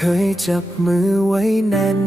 เคยจับมือไว้แน่น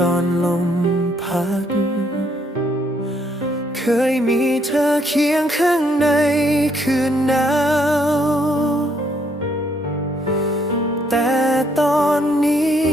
ตอนลมพัด เคยมีเธอเคียงข้างในคืนหนาว แต่ตอนนี้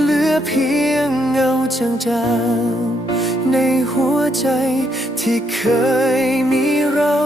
เหลือเพียงเงาจางๆ ในหัวใจที่เคยมีเรา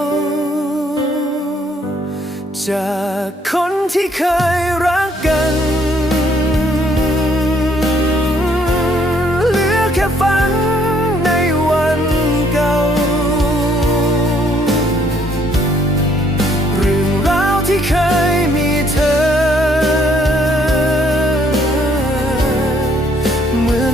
จากคนที่เคยรัก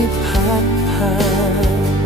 ที่พัดผ่าน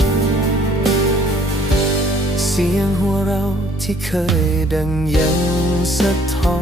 เสียงหัวเราที่เคยดังยังสะท้อ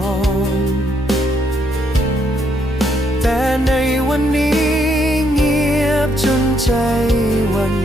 น แต่ในวันนี้เงียบจนใจวัน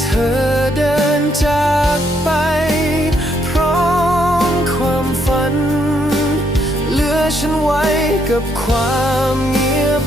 เธอเดินจากไป พร้อมความฝัน เหลือฉันไว้กับความเงียบ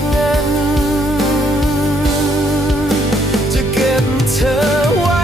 เธอไว้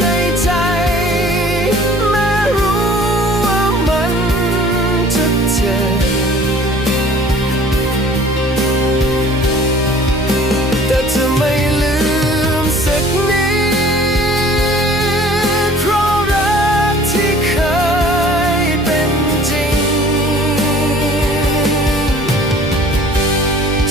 ในใจ แม้รู้ว่ามันจะเจ็บแต่จะไม่ลืมสักนิดเพราะรักที่เคยเป็นจริง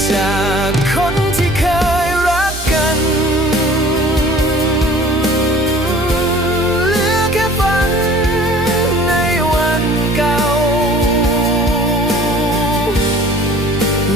จาก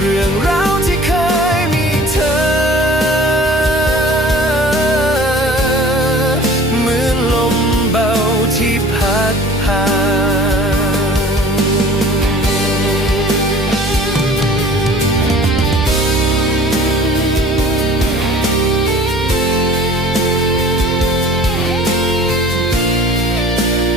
เรื่องราวที่เคยมีเธอ เหมือนลมเบาที่พัดผ่าน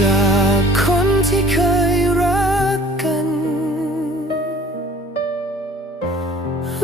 จากคนที่เคยรักกัน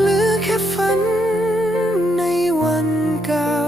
หรือแค่ฝันในวันเก่า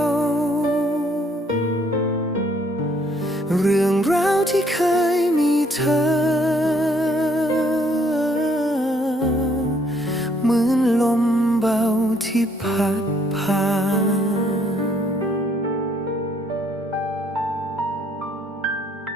เรื่องราวที่เคยมีเธอ เหมือนลมเบาที่พัดผ่าน